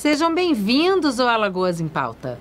Sejam bem-vindos ao Alagoas em Pauta.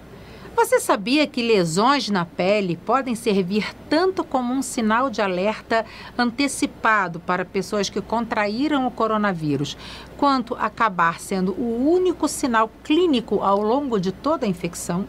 Você sabia que lesões na pele podem servir tanto como um sinal de alerta antecipado para pessoas que contraíram o coronavírus, quanto acabar sendo o único sinal clínico ao longo de toda a infecção?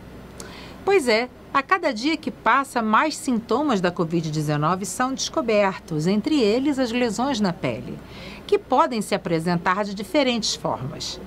Pois é, a cada dia que passa, mais sintomas da Covid-19 são descobertos, entre eles as lesões na pele, que podem se apresentar de diferentes formas.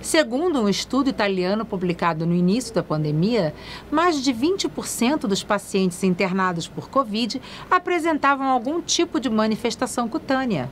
Segundo um estudo italiano publicado no início da pandemia, mais de 20% dos pacientes internados por Covid apresentavam algum tipo de manifestação cutânea.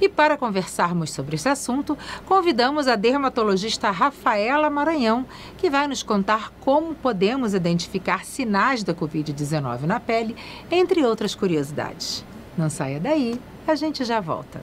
E para conversarmos sobre esse assunto, convidamos a dermatologista Rafaela Maranhão, que vai nos contar como podemos identificar sinais da Covid-19 na pele, entre outras curiosidades. Não saia daí, a gente já volta.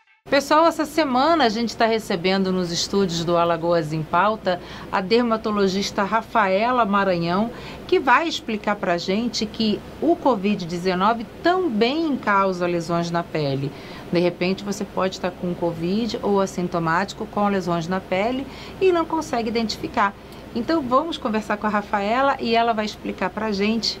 Pessoal, essa semana a gente está recebendo nos estúdios do Alagoas em Pauta a dermatologista Rafaela Maranhão, que vai explicar para a gente que o Covid-19 também causa lesões na pele. De repente você pode estar com Covid ou assintomático com lesões na pele e não consegue identificar. Então vamos conversar com a Rafaela e ela vai explicar para a gente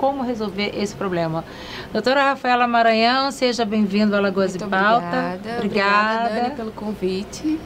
como resolver esse problema. Doutora Rafaela Maranhão, seja bem-vindo ao Lagoas Muito e Pauta. Obrigada, obrigada, Dani, pelo convite.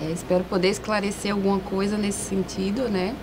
É, espero poder esclarecer alguma coisa nesse sentido, né?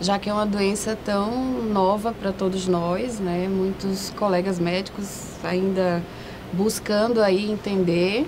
Já que é uma doença tão nova para todos nós, né? Muitos colegas médicos ainda buscando aí entender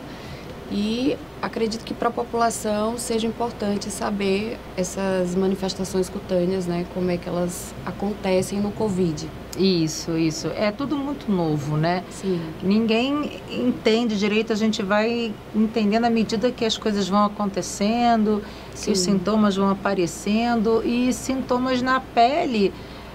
e acredito que para a população seja importante saber essas manifestações cutâneas, né? Como é que elas acontecem no Covid. Isso, isso. É tudo muito novo, né? Sim. Ninguém entende direito, a gente vai entendendo à medida que as coisas vão acontecendo, Sim. que os sintomas vão aparecendo e sintomas na pele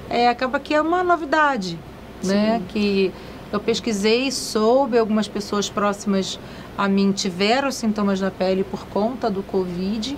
é, acaba que é uma novidade, né? Sim. né? Que eu pesquisei, soube, algumas pessoas próximas a mim tiveram sintomas na pele por conta do Covid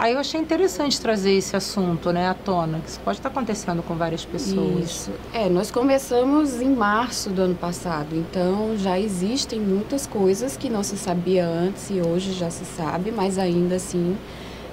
Aí eu achei interessante trazer esse assunto, né, à tona, que isso pode estar acontecendo com várias pessoas. Isso. É, nós começamos em março do ano passado, então já existem muitas coisas que não se sabia antes e hoje já se sabe, mas ainda assim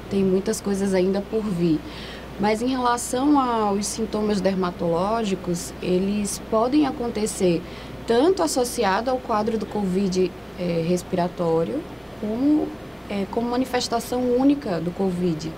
tem muitas coisas ainda por vir. Mas em relação aos sintomas dermatológicos, eles podem acontecer tanto associado ao quadro do Covid é, respiratório, como é, como manifestação única do Covid.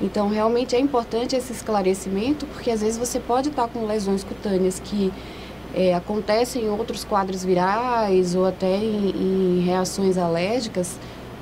Então, realmente é importante esse esclarecimento, porque às vezes você pode estar com lesões cutâneas que é, acontecem em outros quadros virais ou até em, em, reações alérgicas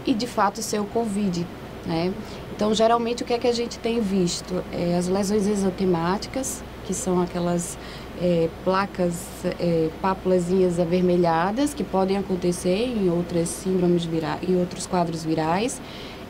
e de fato ser o Covid, né? Então, geralmente o que é que a gente tem visto? É, as lesões exotemáticas, que são aquelas é, placas, é, pápulazinhas avermelhadas que podem acontecer em outras síndromes virais, em outros quadros virais,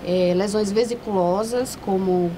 é, lesões vesiculosas como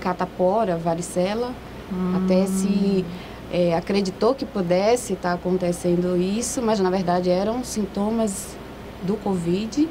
catapora, varicela, hum. até se é, acreditou que pudesse estar acontecendo isso, mas na verdade eram sintomas do Covid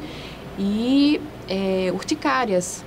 e é, urticárias,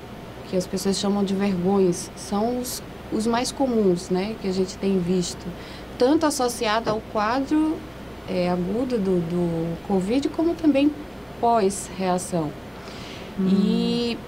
que as pessoas chamam de vergões, são os, os mais comuns, né, que a gente tem visto tanto associada ao quadro é, agudo do, do Covid, como também pós-reação. Hum. E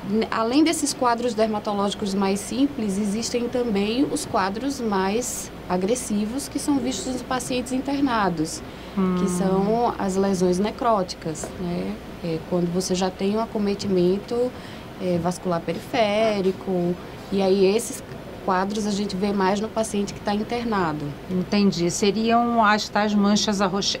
além desses quadros dermatológicos mais simples, existem também os quadros mais agressivos que são vistos nos pacientes internados, hum. que são as lesões necróticas, né? É, quando você já tem um acometimento é, vascular periférico, e aí esses quadros a gente vê mais no paciente que está internado. Entendi. Seriam as tais manchas, arroxe...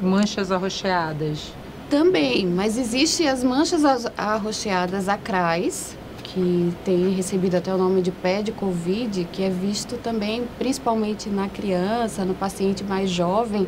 manchas arroxeadas? Também, mas existem as manchas arroxeadas acrais, que tem recebido até o nome de pé de Covid, que é visto também principalmente na criança, no paciente mais jovem,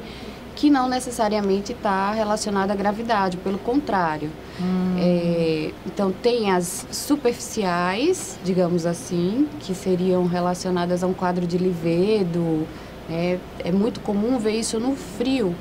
que não necessariamente está relacionada à gravidade, pelo contrário. Hum. É, então, tem as superficiais, digamos assim, que seriam relacionadas a um quadro de livedo. É, é muito comum ver isso no frio.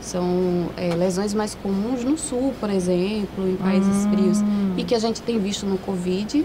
São é, lesões mais comuns no sul, por exemplo, em países hum. frios, e que a gente tem visto no Covid.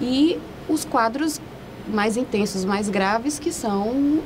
E os quadros mais intensos, mais graves, que são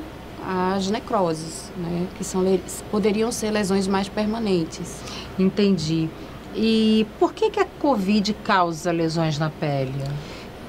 as necroses, né? que são, poderiam ser lesões mais permanentes. Entendi. E por que, que a Covid causa lesões na pele?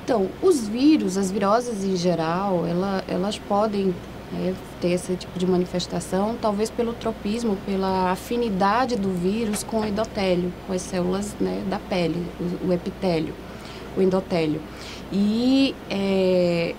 Então, os vírus, as viroses em geral, ela, elas podem é, ter esse tipo de manifestação, talvez pelo tropismo, pela afinidade do vírus com o endotélio, com as células né, da pele, o, o, epitélio, o endotélio. E é,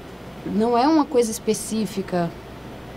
não é uma coisa específica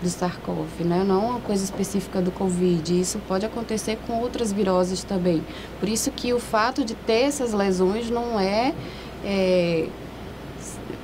do SARS-CoV, né? não é uma coisa específica do Covid. Isso pode acontecer com outras viroses também. Por isso que o fato de ter essas lesões não é, é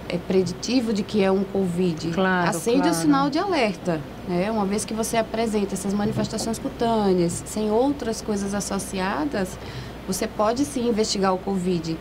é preditivo de que é um Covid. Claro, Acende claro. o sinal de alerta. Né? Uma vez que você apresenta essas manifestações cutâneas, sem outras coisas associadas, você pode sim investigar o Covid.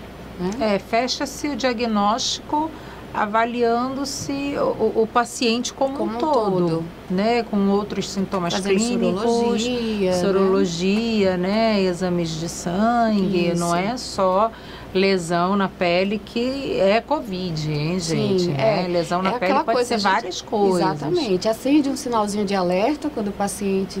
Né? É, fecha-se o diagnóstico avaliando-se o, o, paciente como, como um todo, todo, né, com outros sintomas Fazendo clínicos, sorologia, sorologia, né? né, exames de sangue, Isso. não é só lesão na pele que é Covid, hein, gente? Sim, né? é, lesão na é pele pode ser gente, várias coisas. Exatamente. Acende um sinalzinho de alerta quando o paciente,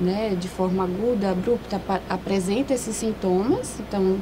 né, de forma aguda, abrupta, apresenta esses sintomas. Então,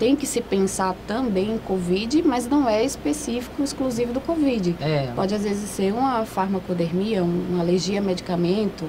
tem que se pensar também em Covid, mas não é específico, exclusivo do Covid. É. Pode, às vezes, ser uma farmacodermia, uma alergia a medicamento,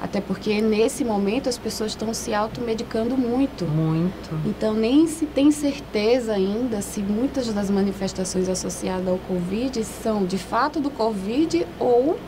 até porque nesse momento as pessoas estão se automedicando muito. Muito. Então nem se tem certeza ainda se muitas das manifestações associadas ao Covid são de fato do Covid ou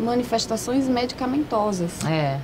manifestações medicamentosas. É.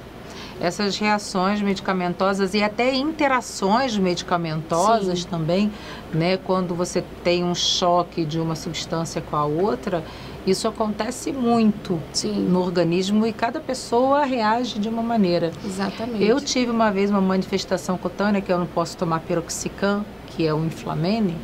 Essas reações medicamentosas e até interações medicamentosas Sim. também, né? Quando você tem um choque de uma substância com a outra, isso acontece muito Sim. no organismo e cada pessoa reage de uma maneira. Exatamente. Eu tive uma vez uma manifestação cutânea que eu não posso tomar piroxicam, que é o inflamene.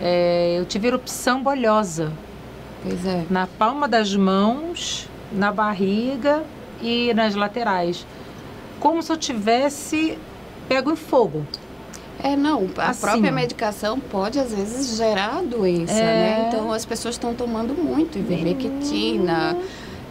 É, eu tive erupção bolhosa. Pois é. Na palma das mãos, na barriga e nas laterais. Como se eu tivesse pego em fogo. É, não, a assim, própria medicação pode às vezes gerar doença, é... né? Então as pessoas estão tomando muito ivermectina, hum.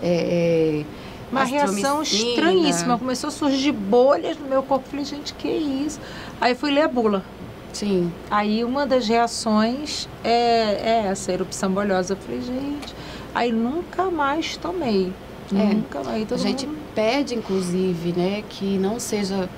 é, uma reação estranhíssima. Começou a surgir bolhas no meu corpo. Falei, gente, que isso? Aí fui ler a bula. Sim. Aí uma das reações é, é essa erupção bolhosa. Eu falei, gente, aí nunca mais tomei. É. Nunca mais. a gente mundo... pede, inclusive, né, que não seja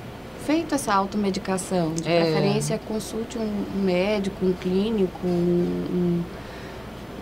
feito essa automedicação. De é. preferência, consulte um médico, um clínico, um,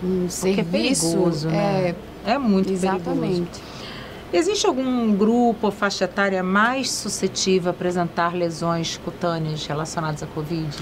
um, um serviço. É perigoso, né? É, é muito Exatamente. Perigoso. Existe algum grupo ou faixa etária mais suscetível a apresentar lesões cutâneas relacionadas à Covid?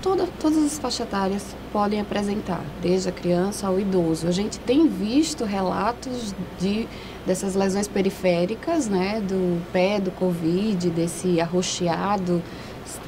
Toda, todas as faixas etárias podem apresentar, desde a criança ao idoso. A gente tem visto relatos de dessas lesões periféricas, né, do pé, do Covid, desse arroxeado,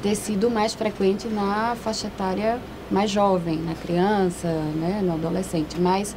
ter sido mais frequente na faixa etária mais jovem, na criança, né, no adolescente, mas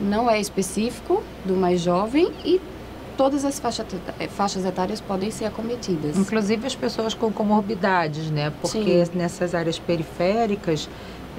não é específico do mais jovem e todas as faixas, faixas etárias podem ser acometidas. Inclusive as pessoas com comorbidades, né? Porque Sim. nessas áreas periféricas,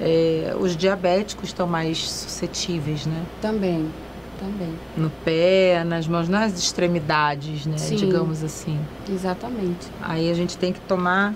é, os diabéticos estão mais suscetíveis, né? Também, também. No pé, nas mãos, nas extremidades, né? Sim, Digamos assim. Exatamente. Aí a gente tem que tomar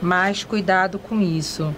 mais cuidado com isso.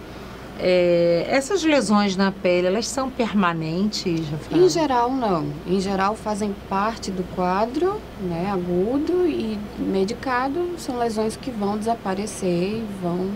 É, essas lesões na pele, elas são permanentes? Em geral, não. Em geral, fazem parte do quadro né, agudo e medicado. São lesões que vão desaparecer e vão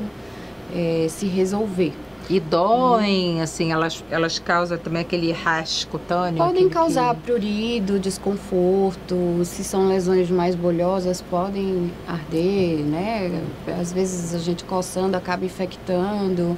é, se resolver. E doem, assim, elas, elas causam também aquele rash cutâneo? Podem causar que... prurido, desconforto. Se são lesões mais bolhosas, podem arder, né? Às vezes a gente coçando acaba infectando.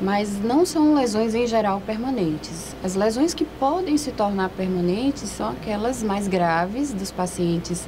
Mas não são lesões em geral permanentes. As lesões que podem se tornar permanentes são aquelas mais graves dos pacientes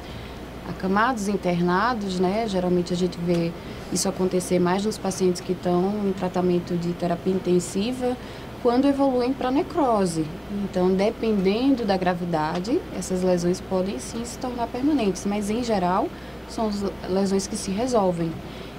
acamados, internados, né? Geralmente a gente vê isso acontecer mais nos pacientes que estão em tratamento de terapia intensiva, quando evoluem para necrose. Então, dependendo da gravidade, essas lesões podem sim se tornar permanentes, mas em geral são lesões que se resolvem.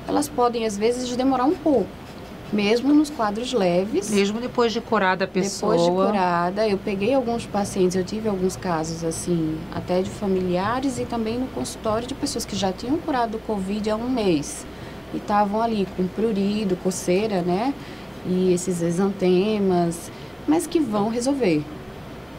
Elas podem às vezes demorar um pouco, mesmo nos quadros leves. Mesmo depois de curada a pessoa. Depois de curada, eu peguei alguns pacientes, eu tive alguns casos assim, até de familiares e também no consultório de pessoas que já tinham curado o Covid há um mês e estavam ali com prurido, coceira, né? E esses exantemas, mas que vão resolver.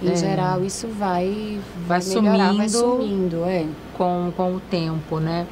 Em é. geral, isso vai, vai, vai melhorar, sumindo, vai sumindo, é. Com, com o tempo, né?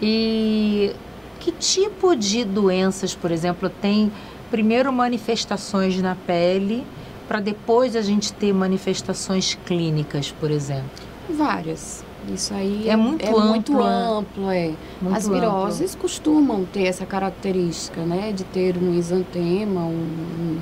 E que tipo de doenças, por exemplo, tem primeiro manifestações na pele para depois a gente ter manifestações clínicas, por exemplo? Várias. Isso aí é muito é amplo. Muito né? amplo é. Muito As viroses amplo. costumam ter essa característica, né, de ter um exantema, um, um,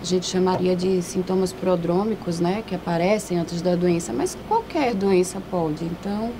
a gente chamaria de sintomas prodrômicos, né, que aparecem antes da doença, mas qualquer doença pode. Então,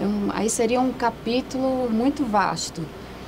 é um, aí seria um capítulo muito vasto.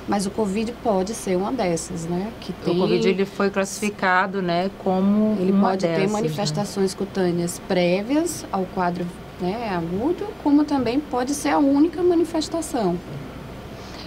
Mas o Covid pode ser uma dessas, né? Que tem... O Covid ele foi classificado, né, como ele pode dessas, ter né? manifestações né? cutâneas prévias ao quadro né, agudo, como também pode ser a única manifestação.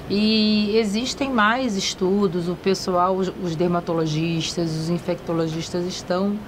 E existem mais estudos, o pessoal, os dermatologistas, os infectologistas estão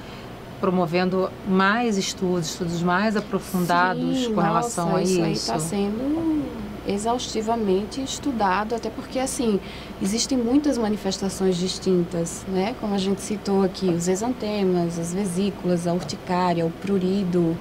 promovendo mais estudos, estudos mais aprofundados Sim, com nossa, relação a isso. Isso aí está sendo exaustivamente estudado, até porque assim existem muitas manifestações distintas, né? Como a gente citou aqui, os exantemas, as vesículas, a urticária, o prurido,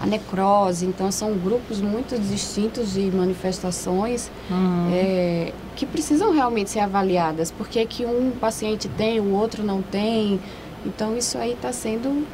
a necrose. Então são grupos muito distintos de manifestações uhum. é, que precisam realmente ser avaliadas, porque que um paciente tem, o outro não tem. Então isso aí está sendo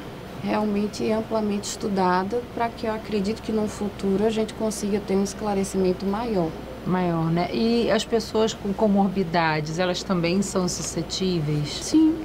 realmente amplamente estudada para que eu acredito que no futuro a gente consiga ter um esclarecimento maior. Maior, né? E as pessoas com comorbidades, elas também são suscetíveis? Sim,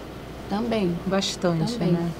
também. Bastante, também. né?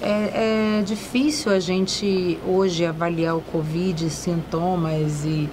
É, é, difícil a gente hoje avaliar o Covid, sintomas e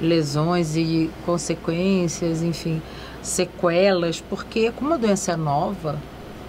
lesões e consequências, enfim, sequelas, porque como a doença é nova,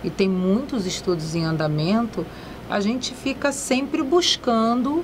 e tem muitos estudos em andamento, a gente fica sempre buscando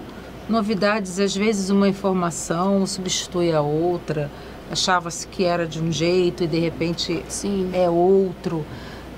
novidades. Às vezes uma informação substitui a outra, achava-se que era de um jeito e de repente Sim. é outro.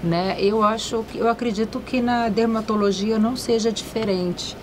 Né? Eu acho que eu acredito que na dermatologia não seja diferente.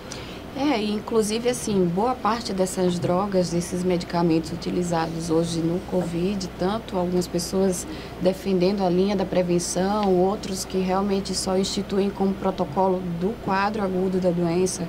É, inclusive assim, boa parte dessas drogas, desses medicamentos utilizados hoje no Covid, tanto algumas pessoas defendendo a linha da prevenção, outros que realmente só instituem como protocolo do quadro agudo da doença,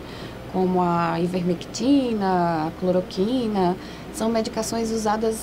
como a ivermectina, a cloroquina, são medicações usadas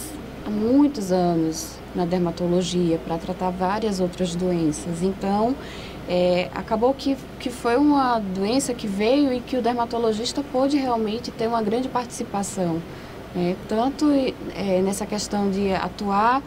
há muitos anos na dermatologia para tratar várias outras doenças. Então, é, acabou que, que foi uma doença que veio e que o dermatologista pôde realmente ter uma grande participação, né? tanto é, nessa questão de atuar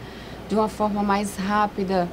de uma forma mais rápida,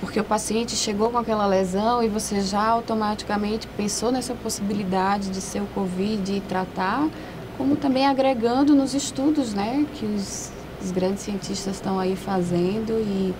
porque o paciente chegou com aquela lesão e você já automaticamente pensou nessa possibilidade de ser o Covid e tratar, como também agregando nos estudos né, que os, os grandes cientistas estão aí fazendo e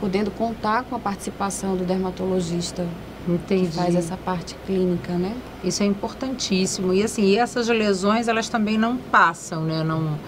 podendo contar com a participação do dermatologista Entendi. que faz essa parte clínica, né? Isso é importantíssimo. E assim, essas lesões, elas também não passam, né? Não,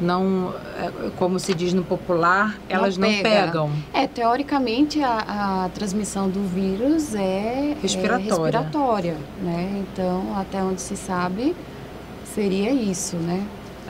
não é, como se diz no popular, elas não, não pegam. É, teoricamente a, a transmissão do vírus é respiratória. é respiratória, né? Então, até onde se sabe, seria isso, né?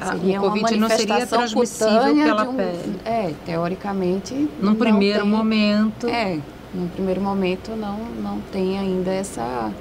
Seria o Covid não seria transmissível pela um, pele. É, teoricamente. Num primeiro tem, momento. É, num primeiro momento não, não tem ainda essa.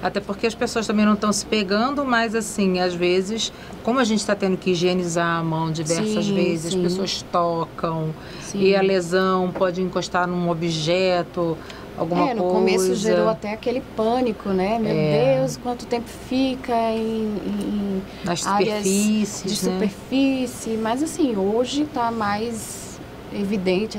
Até porque as pessoas também não estão se pegando, mas assim, às vezes, como a gente está tendo que higienizar a mão diversas sim, vezes, sim. as pessoas tocam sim. e a lesão pode encostar num objeto alguma é, no coisa. começo gerou até aquele pânico, né? Meu é. Deus, quanto tempo fica em, em Nas superfícies, de né? superfície. Mas assim, hoje está mais evidente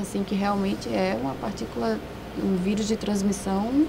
assim que realmente é uma partícula, um vírus de transmissão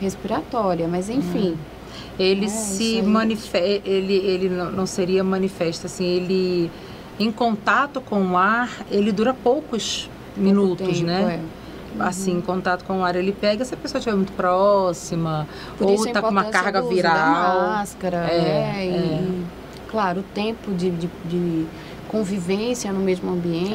respiratória. Mas enfim. Hum. Ele é, se manifesta, ele, ele não seria manifesto, assim, ele em contato com o ar, ele dura poucos minutos, tempo, né? É assim, em contato com o ar, ele pega se a pessoa estiver muito próxima, Por ou está com uma carga viral. máscara, é, né? É. E, claro, o tempo de, de, de, convivência no mesmo ambiente.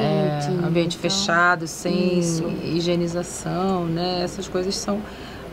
É, ambiente então, fechado, sem isso. higienização, né? Essas coisas são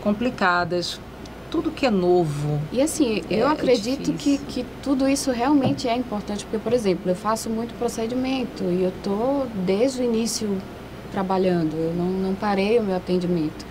complicadas. Tudo que é novo. E assim, eu é acredito que, que tudo isso realmente é importante, porque, por exemplo, eu faço muito procedimento e eu tô desde o início trabalhando, eu não, não parei o meu atendimento.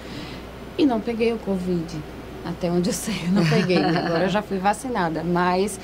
E não peguei o Covid. Até onde eu sei, eu não peguei. Agora eu já fui vacinada. Mas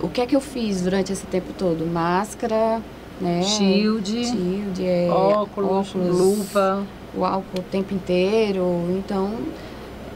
o que é que eu fiz durante esse tempo todo? Máscara, né? Shield, Shield é, óculos, óculos, lupa. O álcool o tempo inteiro. Então,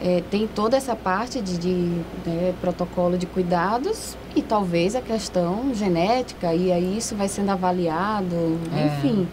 é, tem toda essa parte de, de né, protocolo de cuidados e talvez a questão genética, e aí isso vai sendo avaliado, é. enfim.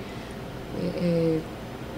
É,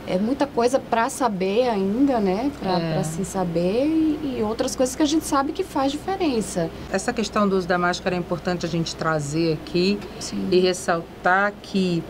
é muita coisa para saber ainda, né? Para é. se saber e, e, outras coisas que a gente sabe que faz diferença. Essa questão do uso da máscara é importante a gente trazer aqui Sim. e ressaltar que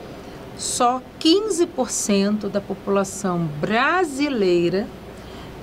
só 15% da população brasileira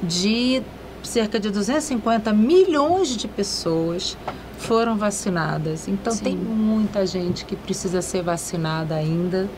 de cerca de 250 milhões de pessoas foram vacinadas. Então Sim. tem muita gente que precisa ser vacinada ainda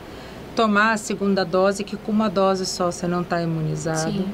tomar a segunda dose, que com uma dose só você não está imunizado. Sim.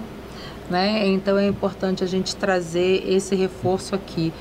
Né? Então é importante a gente trazer esse reforço aqui.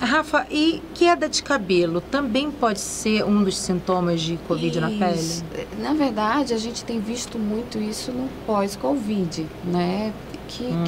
Rafa, e queda de cabelo também pode ser um dos sintomas de Covid isso. na pele? Na verdade, a gente tem visto muito isso no pós-Covid, né? Que, hum.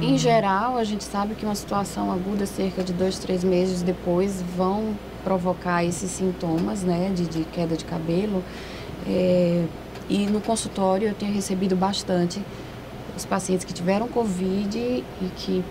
que, em geral, a gente sabe que uma situação aguda, cerca de dois, três meses depois, vão provocar esses sintomas, né? De, de queda de cabelo. É, e no consultório eu tenho recebido bastante os pacientes que tiveram Covid e que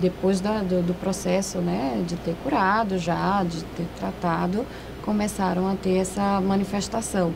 depois da, do, do, processo né, de ter curado já, de ter tratado, começaram a ter essa manifestação.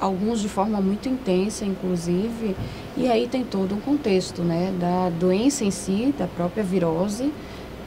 Alguns de forma muito intensa, inclusive, e aí tem todo um contexto né, da doença em si, da própria virose,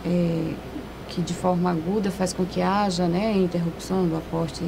é, que de forma aguda faz com que haja né, interrupção do aporte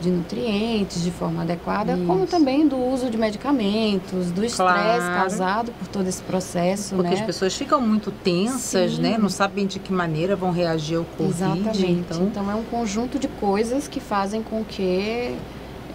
de nutrientes de forma adequada, Isso. como também do uso de medicamentos, do estresse claro. causado por todo esse processo. Porque né? as pessoas ficam muito tensas, Sim. né? Não sabem de que maneira vão reagir ao Covid. Exatamente. Então... então é um conjunto de coisas que fazem com que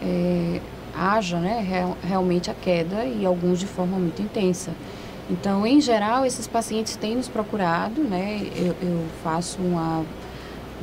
é, haja né, real, realmente a queda e alguns de forma muito intensa. Então, em geral, esses pacientes têm nos procurado, né? Eu, eu faço uma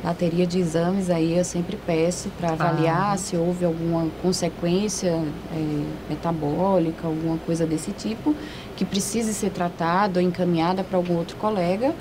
bateria de exames aí eu sempre peço para avaliar ah. se houve alguma consequência é, metabólica, alguma coisa desse tipo, que precise ser tratado ou encaminhada para algum outro colega,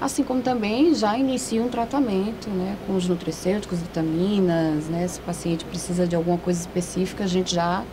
assim como também já inicia um tratamento né, com os nutricêuticos, vitaminas, né, se o paciente precisa de alguma coisa específica, a gente já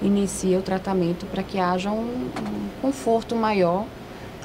inicia o tratamento para que haja um, um conforto maior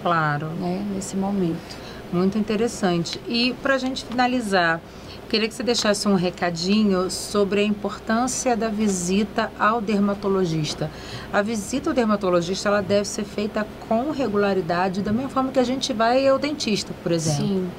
claro. né, nesse momento. Muito interessante. E para a gente finalizar, queria que você deixasse um recadinho sobre a importância da visita ao dermatologista. A visita ao dermatologista ela deve ser feita com regularidade, da mesma forma que a gente vai ao dentista, por exemplo. Sim.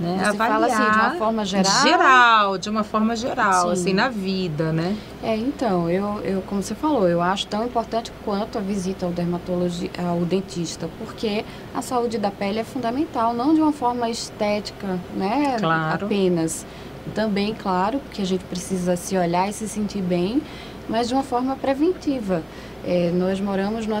Né? Você Avaliar fala assim, de uma forma geral? Geral, de uma forma geral, Sim. assim, na vida, né? É, então, eu, eu, como você falou, eu acho tão importante quanto a visita ao dermatologista, ao dentista, porque a saúde da pele é fundamental, não de uma forma estética, né? Claro. Apenas. Também, claro, porque a gente precisa se olhar e se sentir bem, mas de uma forma preventiva. É, nós moramos numa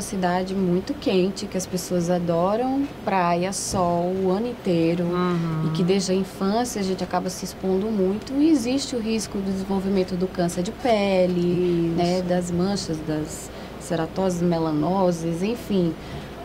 cidade muito quente, que as pessoas adoram praia, sol o ano inteiro uhum. e que desde a infância a gente acaba se expondo muito e existe o risco do desenvolvimento do câncer de pele, né, das manchas, das ceratoses, melanoses, enfim,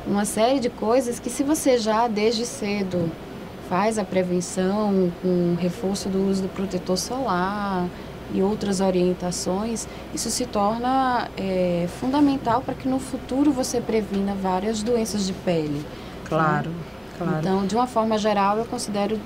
uma série de coisas que se você já desde cedo faz a prevenção com reforço do uso do protetor solar, e outras orientações, isso se torna é, fundamental para que no futuro você previna várias doenças de pele. Claro, né? claro. Então, de uma forma geral, eu considero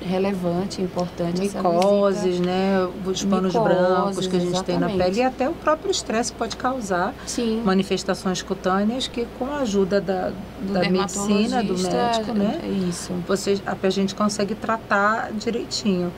relevante, importante micoses, né, os panos micoses, brancos que a gente exatamente. tem na pele e até o próprio estresse pode causar Sim. manifestações cutâneas que com a ajuda da, do da medicina, do médico, né, é isso. Você, a gente consegue tratar direitinho.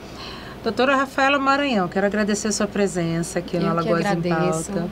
Doutora Rafaela Maranhão, quero agradecer a sua presença aqui Eu no Alagoas em Pauta.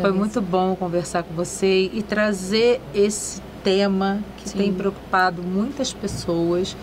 Foi muito bom conversar com você e trazer esse tema que Sim. tem preocupado muitas pessoas.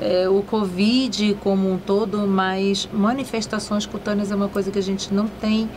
É, o Covid como um todo, mas manifestações cutâneas é uma coisa que a gente não tem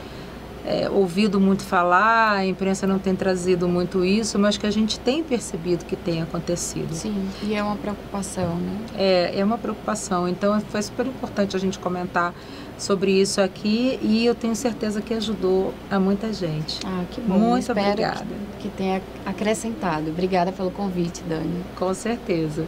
é, ouvido muito falar, a imprensa não tem trazido muito isso, mas que a gente tem percebido que tem acontecido. Sim, e é uma preocupação, né? É, é uma preocupação. Então foi super importante a gente comentar sobre isso aqui e eu tenho certeza que ajudou a muita gente. Ah, que bom. Muito Espero obrigada. Que, que tenha acrescentado. Obrigada pelo convite, Dani. Com certeza.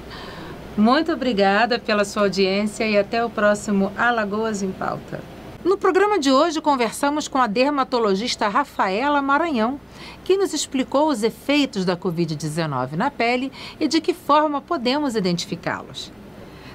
Muito obrigada pela sua audiência e até o próximo Alagoas em Pauta. No programa de hoje, conversamos com a dermatologista Rafaela Maranhão, que nos explicou os efeitos da Covid-19 na pele e de que forma podemos identificá-los.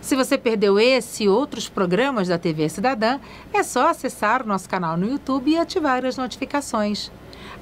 Se você perdeu esse e outros programas da TV Cidadã, é só acessar o nosso canal no YouTube e ativar as notificações.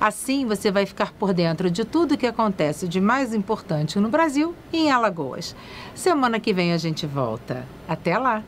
Assim você vai ficar por dentro de tudo o que acontece de mais importante no Brasil e em Alagoas. Semana que vem a gente volta. Até lá!